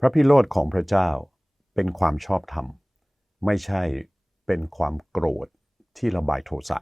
พระพิโรธของพระเจ้าเป็นความชอบธรรม ไม่ใช่เป็นความโกรธที่ระบายโทสะ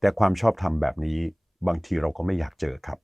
แต่ความชอบธรรมแบบนี้บางทีเราก็ไม่อยากเจอครับ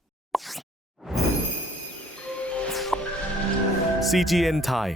CGN Thai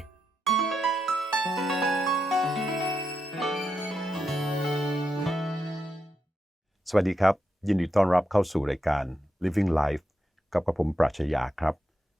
สวัสดีครับ ยินดีต้อนรับเข้าสู่รายการ Living Life กับกระผมปรัชญาครับ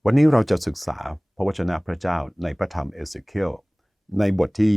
วันนี้เราจะศึกษาพ ระวจนะพระเจ้าในพระธรรมเอเสเคียลในบทที่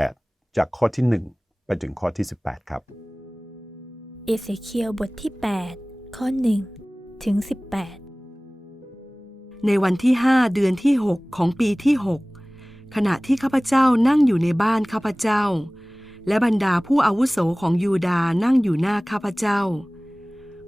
8 จากข้อที่ 1 ไปถึงข้อที่ 18 ครับ เอเสเคียลบทที่ 8 ข้อ 1 ถึง 18 ในวันที่ห้าเดือนที่หกของปีที่หกขณะที่ข้าพเจ้านั่งอยู่ในบ้านข้าพเจ้า และบรรดาผู้อาวุโสของยูดาห์นั่งอยู่หน้าข้าพเจ้า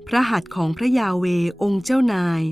พระหัตถ์ของพระยาเวองค์เจ้านาย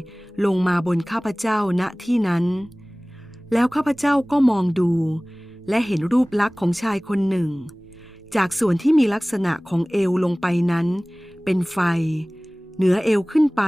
ลงมาบนข้าพเจ้าณที่นั้น แล้วข้าพเจ้าก็มองดู และเห็นรูปลักษณ์ของชายคนหนึ่ง จากส่วนที่มีลักษณะของเอวลงไปนั้น เป็นไฟ เหนือเอวขึ้นไป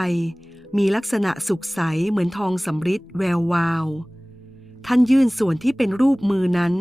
มีลักษณะสุกใสเหมือนทองสำริดแวววาว ท่านยื่นส่วนที่เป็นรูปมือนั้น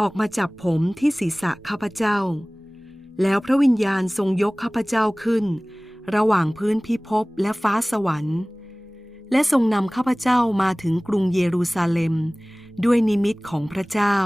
ออกมาจับผมที่ศีรษะข้าพเจ้า แล้วพระวิญญาณทรงยกข้าพเจ้าขึ้น ระหว่างพื้นพิภพและฟ้าสวรรค์ และทรงนำข้าพเจ้ามาถึงกรุงเยรูซาเล็ม ด้วยนิมิตของพระเจ้า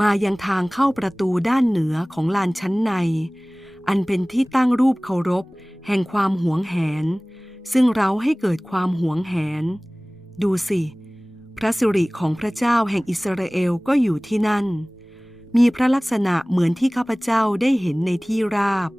มายังทางเข้าประตูด้านเหนือของลานชั้นใน อันเป็นที่ตั้งรูปเคารพ แห่งความหวงแหน ซึ่งเราให้เกิดความหวงแหน ดูสิ พระสิริของพระเจ้าแห่งอิสราเอลก็อยู่ที่นั่น มีพระลักษณะเหมือนที่ข้าพเจ้าได้เห็นในที่ราบ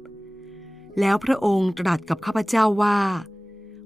แล้วพระองค์ตรัสกับข้าพเจ้าว่า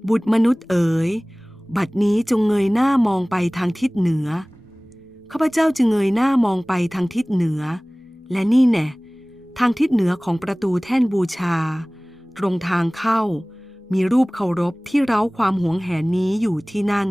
บุตรมนุษย์เอ๋ย บัดนี้จงเงยหน้ามองไปทางทิศเหนือ ข้าพเจ้าจึงเงยหน้ามองไปทางทิศเหนือ และนี่แน่ทางทิศเหนือของประตูแท่นบูชา ตรงทางเข้า มีรูปเคารพที่เร้าความหวงแหนนี้อยู่ที่นั่น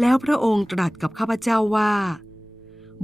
แล้วพระองค์ตรัสกับข้าพเจ้าว่า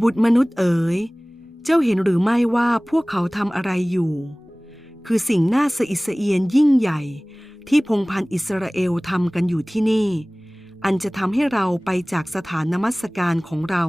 บุตรมนุษย์เอ๋ย เจ้าเห็นหรือไม่ว่าพวกเขาทำอะไรอยู่ คือสิ่งน่าสะอิดสะเอียนยิ่งใหญ่ ที่พงพันธ์อิสราเอลทำกันอยู่ที่นี่ อันจะทำให้เราไปจากสถานนมัสการของเรา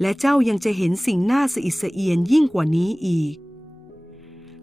และเจ้ายังจะเห็นสิ่งน่าสะอิดสะเอียนยิ่งกว่านี้อีก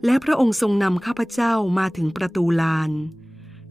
และพระองค์ทรงนำข้าพเจ้ามาถึงประตูลาน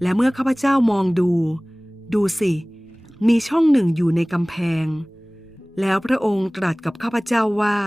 และเมื่อข้าพเจ้ามองดู ดูสิ มีช่องหนึ่งอยู่ในกำแพง แล้วพระองค์ตรัสกับข้าพเจ้าว่า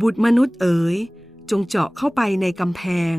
บุตรมนุษย์เอ๋ยจงเจาะเข้าไปในกำแพง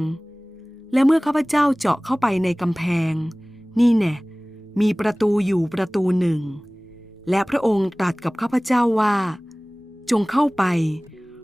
และเมื่อข้าพเจ้าเจาะเข้าไปในกำแพง นี่แน่มีประตูอยู่ประตูหนึ่ง และพระองค์ตรัสกับข้าพเจ้าว่า จงเข้าไป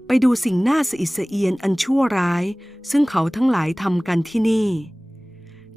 ไปดูสิ่งน่าสะอิดสะเอียนอันชั่วร้าย ซึ่งเขาทั้งหลายทำกันที่นี่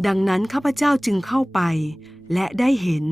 ดังนั้นข้าพเจ้าจึงเข้าไป และได้เห็น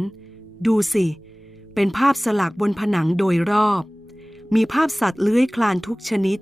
ดูสิ เป็นภาพสลักบนผนังโดยรอบ มีภาพสัตว์เลื้อยคลานทุกชนิด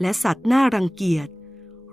และสัตว์น่ารังเกียจ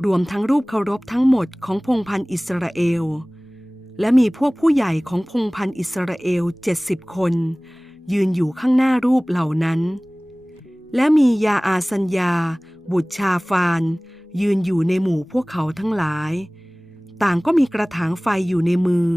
รวมทั้งรูปเคารพทั้งหมดของพงพันธ์อิสราเอล และมีพวกผู้ใหญ่ของพงพันธ์อิสราเอลเจ็ดสิบคน ยืนอยู่ข้างหน้ารูปเหล่านั้น และมียาอาสัญญา บุตรชาฟาน ยืนอยู่ในหมู่พวกเขาทั้งหลาย ต่างก็มีกระถางไฟอยู่ในมือ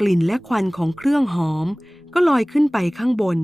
กลิ่นและควันของเครื่องหอมก็ลอยขึ้นไปข้างบน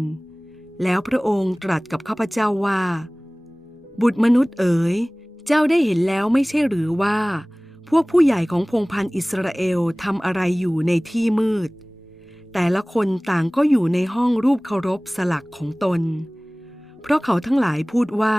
แล้วพระองค์ตรัสกับข้าพเจ้าว่า บุตรมนุษย์เอ๋ย เจ้าได้เห็นแล้วไม่ใช่หรือว่า พวกผู้ใหญ่ของพงพันธ์อิสราเอลทำอะไรอยู่ในที่มืด แต่ละคนต่างก็อยู่ในห้องรูปเคารพสลักของตน เพราะเขาทั้งหลายพูดว่า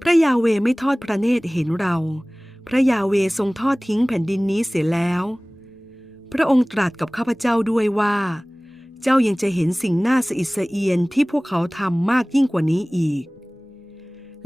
พระยาเวไม่ทอดพระเนตรเห็นเรา พระยาเวทรงทอดทิ้งแผ่นดินนี้เสียแล้ว พระองค์ตรัสกับข้าพเจ้าด้วยว่า เจ้ายังจะเห็นสิ่งน่าสะอิดสะเอียนที่พวกเขาทำมากยิ่งกว่านี้อีก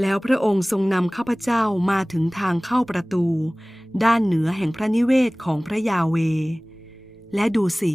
แล้วพระองค์ทรงนำข้าพเจ้ามาถึงทางเข้าประตู ด้านเหนือแห่งพระนิเวศของพระยาเว และดูสิ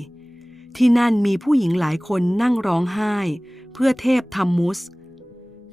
ที่นั่นมีผู้หญิงหลายคนนั่งร้องไห้ เพื่อเทพทัมมุส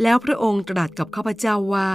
แล้วพระองค์ตรัสกับข้าพเจ้าว่า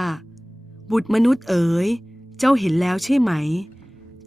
บุตรมนุษย์เอ๋ย เจ้าเห็นแล้วใช่ไหม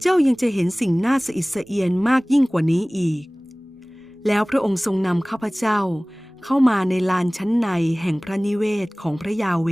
เจ้ายังจะเห็นสิ่งน่าสะอิดสะเอียนมากยิ่งกว่านี้อีก แล้วพระองค์ทรงนำข้าพเจ้า เข้ามาในลานชั้นในแห่งพระนิเวศของพระยาเว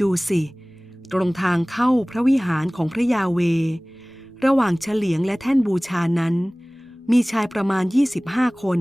ดูสิ ตรงทางเข้าพระวิหารของพระยาเว ระหว่างเฉลียงและแท่นบูชานั้น มีชายประมาณ 25 คน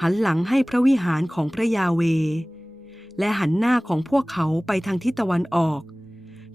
หันหลังให้พระวิหารของพระยาเว และหันหน้าของพวกเขาไปทางทิศตะวันออก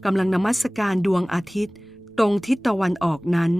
กำลังนมัสการดวงอาทิตย์ ตรงทิศตะวันออกนั้น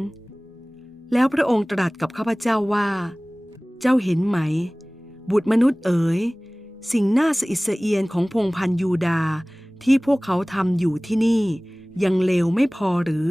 แล้วพระองค์ตรัสกับข้าพเจ้าว่า เจ้าเห็นไหม บุตรมนุษย์เอ๋ย สิ่งน่าสะอิดสะเอียนของพงพันยูดาที่พวกเขาทำอยู่ที่นี่ ยังเลวไม่พอหรือ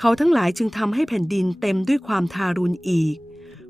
เขาทั้งหลายจึงทำให้แผ่นดินเต็มด้วยความทารุณอีก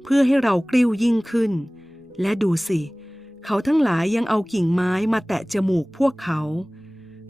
เพื่อให้เรากลิ้วยิ่งขึ้น และดูสิ เขาทั้งหลายยังเอากิ่งไม้มาแตะจมูกพวกเขา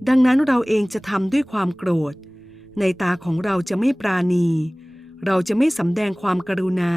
ดังนั้นเราเองจะทำด้วยความโกรธ ในตาของเราจะไม่ปราณี เราจะไม่สำแดงความกรุณา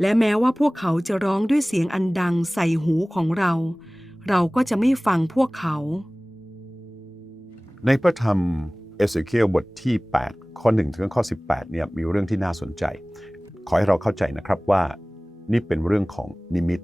และแม้ว่าพวกเขาจะร้องด้วยเสียงอันดังใส่หูของเรา เราก็จะไม่ฟังพวกเขา ในพระธรรมเอเสเคียลบทที่ 8 ข้อ1ถึงข้อ 18เนี่ยมีเรื่องที่น่าสนใจ ขอให้เราเข้าใจนะครับว่านี่เป็นเรื่องของนิมิต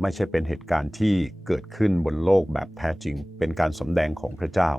ไม่ใช่เป็นเหตุการณ์ที่เกิดขึ้นบนโลกแบบแท้จริง เป็นการสำแดงของพระเจ้า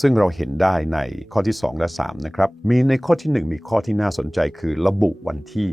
ซึ่งเราเห็นได้ในข้อที่ 2 และ 3 นะครับ มีในข้อที่ 1 มีข้อที่น่าสนใจคือระบุวันที่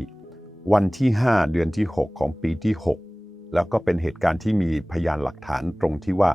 วันที่ 5 เดือนที่ 6 ของปีที่ 6 แล้วก็เป็นเหตุการณ์ที่มีพยานหลักฐานตรงที่ว่า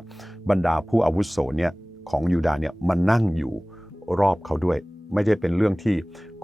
บรรดาผู้อาวุโสเนี่ยของยูดาเนี่ยมันนั่งอยู่รอบเขาด้วย ไม่ได้เป็นเรื่องที่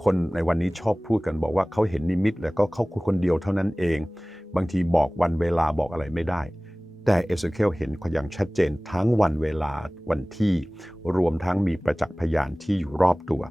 คนในวันนี้ชอบพูดกันบอกว่าเขาเห็นนิมิต แล้วก็เขาคนเดียวเท่านั้นเอง บางทีบอกวันเวลาบอกอะไรไม่ได้ แต่เอเซเคียลเห็นอย่างชัดเจนทั้งวันเวลาวันที่รวมทั้งมีประจักษ์พยานที่อยู่รอบตัว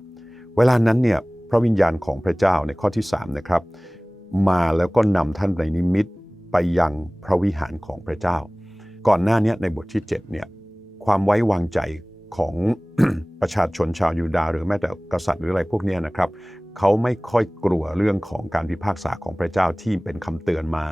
เวลานั้นเนี่ยพระวิญญาณของพระเจ้าในข้อที่3นะครับ มาแล้วก็นำท่านในนิมิตไปยังพระวิหารของพระเจ้า ก่อนหน้านี้ในบทที่7เนี่ยความไว้วางใจของประชาชนชาวยูดาห์หรือแม้แต่กษัตริย์หรืออะไรพวกนี้นะครับเขาไม่ค่อยกลัวเรื่องของการพิพากษาของพระเจ้าที่เป็นคำเตือนมา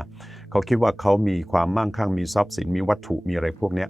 เขาคิดว่าเขามีความมั่งคั่งมีทรัพย์สินมีวัตถุมีอะไรพวกนี้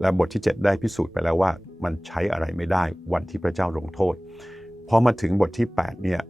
และบทที่ 7 ได้พิสูจน์ไปแล้วว่ามันใช้อะไรไม่ได้วันที่พระเจ้าลงโทษพอมาถึงบทที่8เนี่ย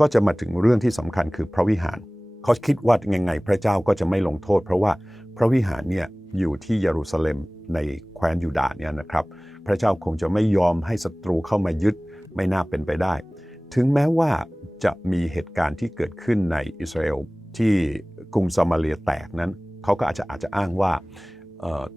ก็จะมาถึงเรื่องที่สำคัญคือพระวิหาร เขาคิดว่ายังไงพระเจ้าก็จะไม่ลงโทษ เพราะว่าพระวิหารเนี่ยอยู่ที่เยรูซาเล็มในแคว้นยูดาห์เนี่ยนะครับ พระเจ้าคงจะไม่ยอมให้ศัตรูเข้ามายึดไม่น่าเป็นไปได้ ถึงแม้ว่าจะมีเหตุการณ์ที่เกิดขึ้นในอิสราเอลที่กรุงซามาเรียแตกนั้น เขาก็อาจจะอาจจะอ้างว่า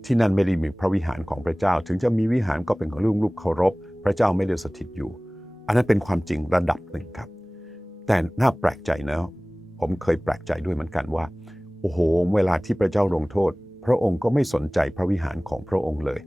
ที่นั่นไม่ได้มีพระวิหารของพระเจ้า ถึงจะมีวิหารก็เป็นของรูปรูปเคารพ พระเจ้าไม่ได้สถิตอยู่ อันนั้นเป็นความจริงระดับหนึ่งครับ แต่น่าแปลกใจนะผมเคยแปลกใจด้วยเหมือนกันว่า โอ้โห เวลาที่พระเจ้าลงโทษ พระองค์ก็ไม่สนใจพระวิหารของพระองค์เลย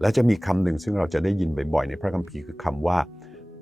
และจะมีคำหนึ่งซึ่งเราจะได้ยินบ่อยๆในพระคัมภีร์คือคำว่า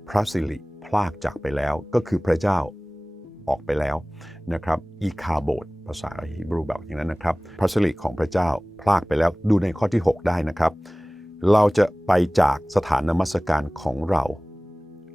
พระสิริพลากจากไปแล้ว ก็คือพระเจ้าออกไปแล้วนะครับอีคาโบดภาษาฮีบรูแบบอย่างนั้นนะครับ พระสิริของพระเจ้าพลากไปแล้วดูในข้อที่ 6 ได้นะครับ เราจะไปจากสถานนมัสการของเรา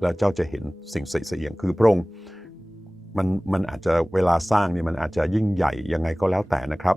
แล้วเจ้าจะเห็นสิ่งเสียงคือพระองค์ มันมันอาจจะเวลาสร้างนี่มันอาจจะยิ่งใหญ่ยังไงก็แล้วแต่นะครับ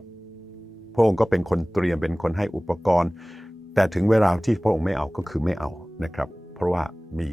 พระองค์ก็เป็นคนเตรียมเป็นคนให้อุปกรณ์ แต่ถึงเวลาที่พระองค์ไม่เอาก็คือไม่เอานะครับ เพราะว่ามี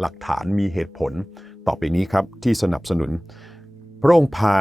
หลักฐานมีเหตุผลต่อไปนี้ครับที่สนับสนุน พระองค์พา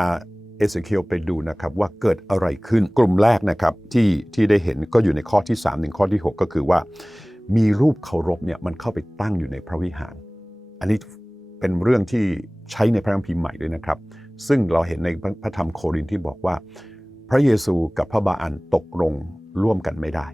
เอเสเคียลไปดูนะครับว่าเกิดอะไรขึ้นกลุ่มแรกนะครับที่ที่ได้เห็นก็อยู่ในข้อที่3ถึงข้อที่ 6 ก็คือว่า มีรูปเคารพเนี่ยมันเข้าไปตั้งอยู่ในพระวิหาร อันนี้ เป็นเรื่องที่ใช้ในพระคัมภีร์ใหม่ด้วยนะครับ ซึ่งเราเห็นในพระธรรมโครินที่บอกว่า พระเยซูกับพระบาอันตกลงร่วมกันไม่ได้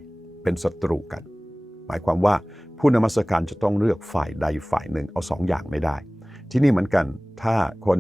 เป็นศัตรูกัน หมายความว่าผู้นมัสการจะต้องเลือกฝ่ายใดฝ่ายหนึ่งเอาสองอย่างไม่ได้ ที่นี่เหมือนกันถ้าคน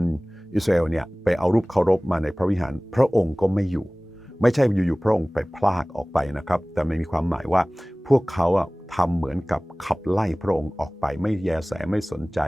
อิสราเอลเนี่ยไปเอารูปเคารพมาในพระวิหารพระองค์ก็ไม่อยู่ ไม่ใช่อยู่ๆพระองค์ไปพลากออกไปนะครับ แต่มันมีความหมายว่าพวกเขาอะทำเหมือนกับขับไล่พระองค์ออกไปไม่แยแสไม่สนใจ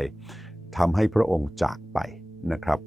ทำให้พระองค์จากไปนะครับ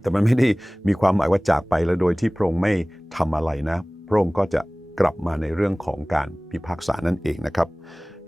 แต่มันไม่ได้มีความหมายว่าจากไปแล้วโดยที่พระองค์ไม่ทำอะไรนะ พระองค์ก็จะกลับมาในเรื่องของการพิพากษานั่นเองนะครับ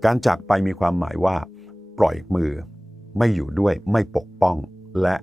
การจากไปมีความหมายว่า ปล่อยมือไม่อยู่ด้วยไม่ปกป้องและ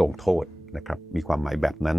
ลงโทษนะครับ มีความหมายแบบนั้น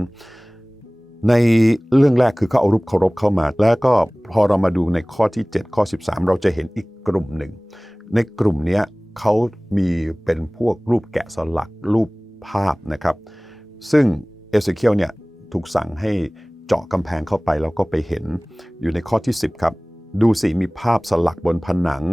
ในเรื่องแรกคือเขาเอารูปเคารพเข้ามา แล้วก็พอเรามาดูในข้อที่ 7 ข้อ 13 เราจะเห็นอีกกลุ่มหนึ่ง ในกลุ่มนี้ เขามีเป็นพวกรูปแกะสลักรูปภาพนะครับ ซึ่งเอเสเคียลเนี่ยถูกสั่งให้เจาะกำแพงเข้าไปแล้วก็ไปเห็นอยู่ในข้อที่ 10 ครับ ดูสิมีภาพสลักบนผนัง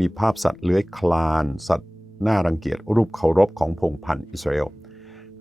มีภาพสัตว์เลื้อยคลาน สัตว์น่ารังเกียจรูปเคารพของพงพันธ์อิสราเอล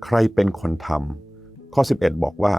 ใครเป็นคนทำข้อ 11 บอกว่า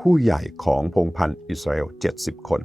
ผู้ใหญ่ของพงพันธ์อิสราเอล70 คน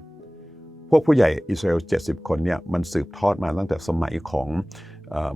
พวกผู้ใหญ่อิสราเอล70 คนเนี่ยมันสืบทอดมาตั้งแต่สมัยของ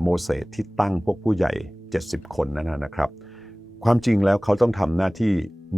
โมเสสที่ตั้งพวกผู้ใหญ่ 70 คนนั่นนะนะครับ ความจริงแล้วเขาต้องทำหน้าที่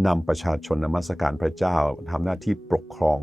นำประชาชนนมัสการพระเจ้าทำหน้าที่ปกครอง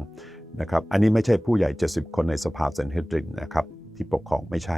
นะครับอันนี้ไม่ใช่ผู้ใหญ่ 70 คนในสภาเซนเฮดรินนะครับที่ปกครองไม่ใช่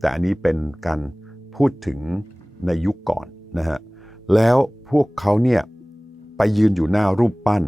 แต่อันนี้เป็นการพูดถึงในยุคก่อนนะฮะแล้วพวกเขาเนี่ยไปยืนอยู่หน้ารูปปั้น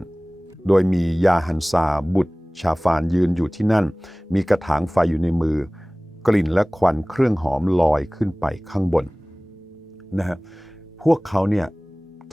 โดยมียาฮันซาบุตรชาฟานยืนอยู่ที่นั่น มีกระถางไฟอยู่ในมือ กลิ่นและควันเครื่องหอมลอยขึ้นไปข้างบนนะฮะพวกเขาเนี่ย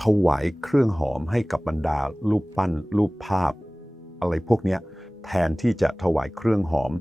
ถวายเครื่องหอมให้กับบรรดารูปปั้นรูปภาพ อะไรพวกเนี้ยแทนที่จะถวายเครื่องหอม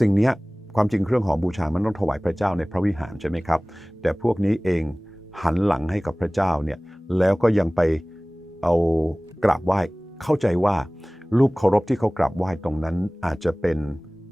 สิ่งนี้ความจริงเครื่องหอมบูชามันต้องถวายพระเจ้าในพระวิหารใช่ไหมครับ แต่พวกนี้เองหันหลังให้กับพระเจ้าเนี่ยแล้วก็ยังไปเอากราบไหว้เข้าใจว่ารูปเคารพที่เขากราบไหว้ตรงนั้นอาจจะเป็น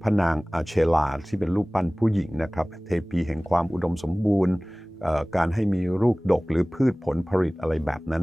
พระนางอาเชลาที่เป็นรูปปั้นผู้หญิงนะครับ เทพีแห่งความอุดมสมบูรณ์ การให้มีลูกดกหรือพืชผลผลิตอะไรแบบนั้น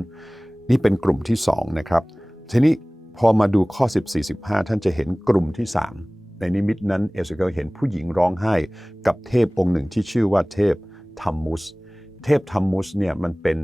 นี่เป็นกลุ่มที่สองนะครับทีนี้พอมาดูข้อ 14-15 ท่านจะเห็นกลุ่มที่ 3 ในนิมิตนั้นเอสเกลเห็นผู้หญิงร้องไห้กับเทพองค์หนึ่งที่ชื่อว่าเทพทัมมุส เทพทัมมุสเนี่ยมันเป็น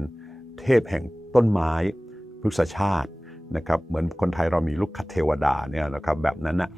เทพแห่งต้นไม้พฤกษชาตินะครับเหมือนคนไทยเรามีลูกคเทวดาเนี่ยนะครับแบบนั้นนะ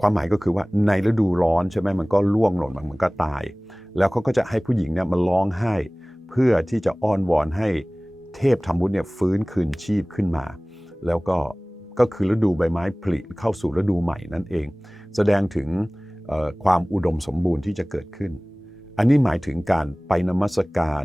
ความหมายก็คือว่าในฤดูร้อนใช่ไหมมันก็ร่วงหล่นมันก็ตาย แล้วเขาก็จะให้ผู้หญิงเนี่ยมาร้องไห้ เพื่อที่จะอ้อนวอนให้เทพทัมมุสเนี่ยฟื้นคืนชีพขึ้นมา แล้วก็ก็คือฤดูใบไม้ผลิเข้าสู่ฤดูใหม่นั่นเอง แสดงถึงความอุดมสมบูรณ์ที่จะเกิดขึ้น อันนี้หมายถึงการไปนมัสการ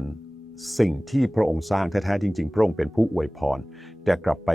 สิ่งที่พระองค์สร้างแท้ๆจริง ๆ พระองค์เป็นผู้อวยพร แต่กลับไป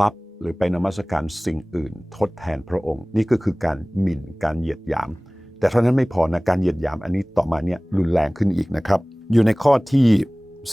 รับ หรือไปนมัสการสิ่งอื่น ทดแทนพระองค์ นี่ก็คือการหมิ่นการเหยียดหยาม แต่เท่านั้นไม่พอนะการเหยียดหยามอันนี้ต่อมาเนี่ยรุนแรงขึ้นอีกนะครับ อยู่ในข้อที่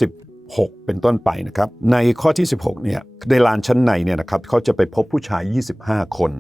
16 เป็นต้นไปนะครับ ในข้อที่ 16เนี่ยในลานชั้นในเนี่ยนะครับเขาจะไปพบผู้ชาย 25 คน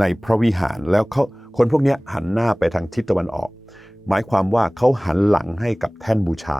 ในพระวิหารแล้วเขาคนพวกนี้หันหน้าไปทางทิศตะวันออก หมายความว่าเขาหันหลังให้กับแท่นบูชา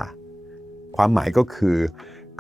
ความหมายก็คือ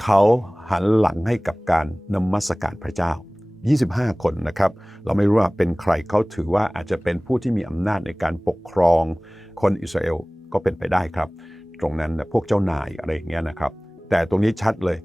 เขาหันหลังให้กับการนมัสการพระเจ้า 25 คนนะครับ เราไม่รู้ว่าเป็นใครเขาถือว่าอาจจะเป็นผู้ที่มีอำนาจในการปกครองคนอิสราเอลก็เป็นไปได้ครับ ตรงนั้นนะพวกเจ้านายอะไรอย่างเงี้ยนะครับ แต่ตรงนี้ชัดเลย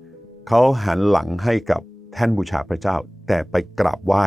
เขาหันหลังให้กับแท่นบูชาพระเจ้า แต่ไปกราบไหว้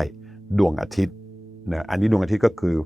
ดวงอาทิตย์นะอันนี้ดวงอาทิตย์ก็คือ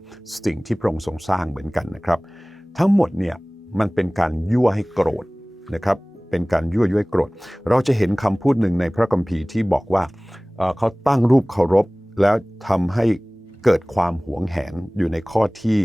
สิ่งที่พระองค์ทรงสร้างเหมือนกันนะครับ ทั้งหมดเนี่ยมันเป็นการยั่วให้โกรธนะครับ เป็นการยั่วยุให้โกรธ เราจะเห็นคำพูดหนึ่งในพระคัมภีร์ที่บอกว่า เขาตั้งรูปเคารพแล้วทำให้เกิดความหวงแหนอยู่ในข้อที่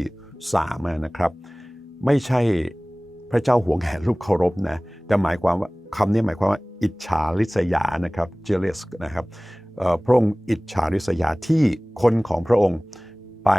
สามนะครับ ไม่ใช่พระเจ้าหวงแหนรูปเคารพนะแต่หมายความว่าคำนี้หมายความว่า อิจฉาริษยานะครับ jealous นะครับพระองค์อิจฉาริษยาที่คนของพระองค์ไป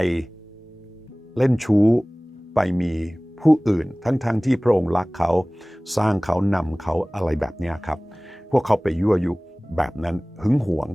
เล่นชู้ไปมีผู้อื่น ทั้งๆทที่พระองค์รักเขาสร้างเขานำเขาอะไรแบบนี้ครับ พวกเขาไปยั่วยุ แบบนั้นหึงหวง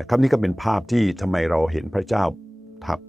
นะครับนี่ก็เป็นภาพที่ทำไมเราเห็นพระเจ้า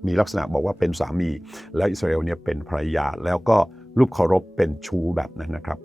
มีลักษณะบอกว่าเป็นสามี แล้วอิสราเอลเนี่ยเป็นภรรยา แล้วก็รูปเคารพเป็นชูแบบนั้นนะครับ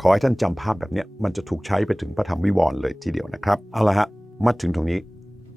ขอให้ท่านจำภาพแบบนี้มันจะถูกใช้ไปถึงพระธรรมวิวรณ์เลยทีเดียวนะครับเอาละฮะมาถึงตรงนี้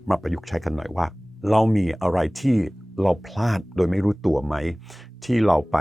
มาประยุกต์ใช้กันหน่อยว่า เรามีอะไรที่เราพลาดโดยไม่รู้ตัวไหม ที่เราไป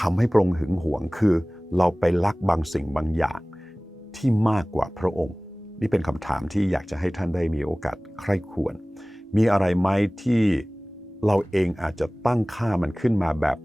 ทำให้พระองค์หึงหวงคือ เราไปลักบางสิ่งบางอย่างที่มากกว่าพระองค์ นี่เป็นคำถามที่อยากจะให้ท่านได้มีโอกาสใคร่ควร มีอะไรไหมที่เราเองอาจจะตั้งค่ามันขึ้นมาแบบ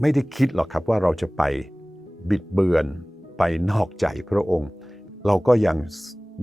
ไม่ได้คิดหรอกครับว่าเราจะไปบิดเบือนไปนอกใจพระองค์ เราก็ยัง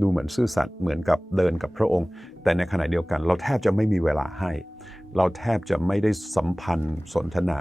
ดูเหมือนซื่อสัตย์เหมือนกับเดินกับพระองค์ แต่ในขณะเดียวกัน เราแทบจะไม่มีเวลาให้ เราแทบจะไม่ได้สัมพันธ์สนทนา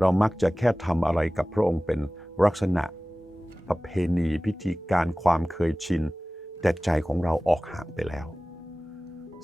เรามักจะแค่ทำอะไรกับพระองค์เป็นลักษณะประเพณีพิธีการความเคยชิน แต่ใจของเราออกห่างไปแล้ว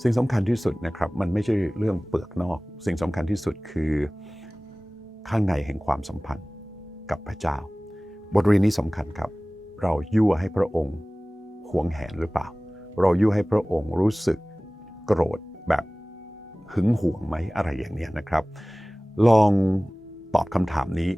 สิ่งสำคัญที่สุดนะครับ มันไม่ใช่เรื่องเปลือกนอก สิ่งสำคัญที่สุดคือข้างในแห่งความสัมพันธ์กับพระเจ้า บทเรียนนี้สำคัญครับ เรายั่วให้พระองค์หวงแหนหรือเปล่า เรายั่วให้พระองค์รู้สึกโกรธแบบหึงหวงไหมอะไรอย่างนี้นะครับ ลองตอบคำถามนี้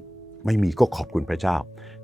ไม่มีก็ขอบคุณพระเจ้า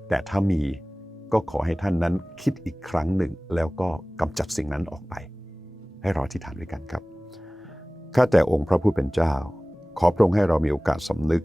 แต่ถ้ามี ก็ขอให้ท่านนั้นคิดอีกครั้งหนึ่ง แล้วก็กำจัดสิ่งนั้นออกไป ให้เราอธิษฐานด้วยกันครับข้าแต่องค์พระผู้เป็นเจ้า ขอพระองค์ให้เรามีโอกาสสำนึก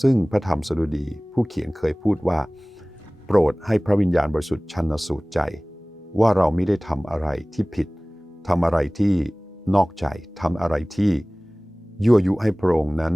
ซึ่งพระธรรมสดุดี ผู้เขียนเคยพูดว่า โปรดให้พระวิญญาณบริสุทธิ์ชันสูตรใจ ว่าเราไม่ได้ทำอะไรที่ผิดทำอะไรที่นอกใจทำอะไรที่ยั่วยุให้พระองค์นั้น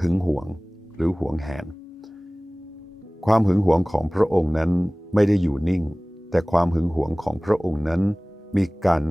หึงหวงหรือหวงแหน ความหึงหวงของพระองค์นั้นไม่ได้อยู่นิ่ง แต่ความหึงหวงของพระองค์นั้นมีการ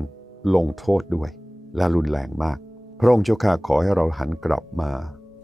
ลงโทษด้วย และรุนแรงมาก พระองค์เจ้าข้าขอให้เราหันกลับมา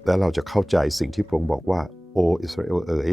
และเราจะเข้าใจสิ่งที่พระองค์บอกว่า โออิสราเอลเอ๋ย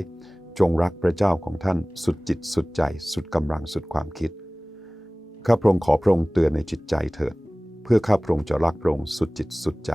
จงรักพระเจ้าของท่านสุดจิตสุดใจ สุดกำลังสุดความคิดข้าพระองค์ขอพระองค์เตือนในจิตใจเถิด เพื่อข้าพระองค์จะรักพระองค์สุดจิตสุดใจ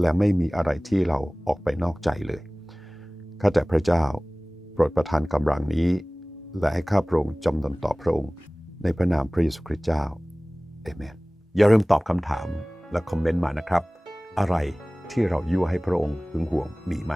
และไม่มีอะไรที่เราออกไปนอกใจเลยข้าแต่พระเจ้า รดประทานกำลังนี้ และให้ข้าพระองค์จำนนต่อพระองค์ในพระนามพระเยซูคริสต์เจ้าเอเมนอย่าลืมตอบคำถามและคอมเมนต์มานะครับ อะไรที่เรายั่วให้พระองค์หึงหวงมีไหม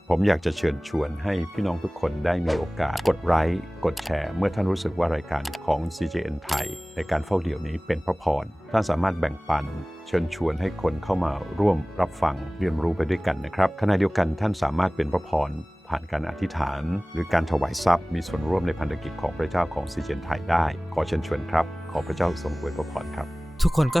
ผมอยากจะเชิญชวนให้พี่น้องทุกคนได้มีโอกาสกดไลค์กดแชร์ เมื่อท่านรู้สึกว่ารายการของ CJN ไทย ในการเฝ้าเดี่ยวนี้เป็นพระพร ท่านสามารถแบ่งปัน เชิญชวนให้คนเข้ามาร่วมรับฟังเรียนรู้ไปด้วยกันนะครับขณะเดียวกันท่านสามารถเป็นพระพร ผ่านการอธิษฐาน หรือการถวายทรัพย์ มีส่วนร่วมในพันธกิจของพระเจ้าของ CJN ไทยได้ ขอเชิญชวนครับ ขอพระเจ้าทรงอวยพระพรครับ ทุกคนก็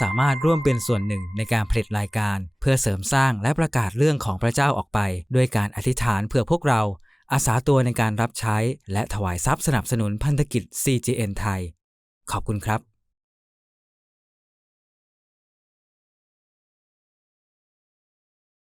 สามารถร่วมเป็นส่วนหนึ่งในการผลิตรายการ เพื่อเสริมสร้างและประกาศเรื่องของพระเจ้าออกไป ด้วยการอธิษฐานเพื่อพวกเรา อาสาตัวในการรับใช้ และถวายทรัพย์สนับสนุนพันธกิจ CGN ไทย ขอบคุณครับ